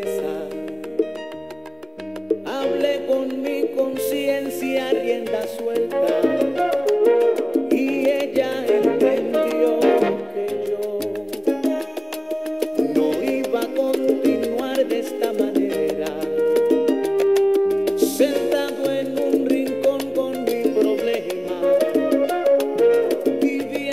tristeza. Hablé con mi conciencia, rienda suelta.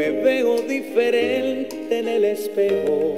me veo diferente en el espejo.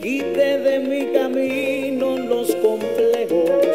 Quite de mi camino los complejos.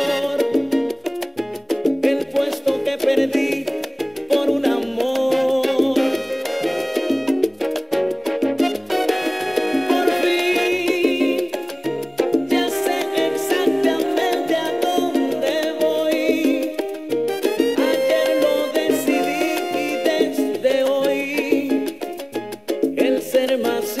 ser más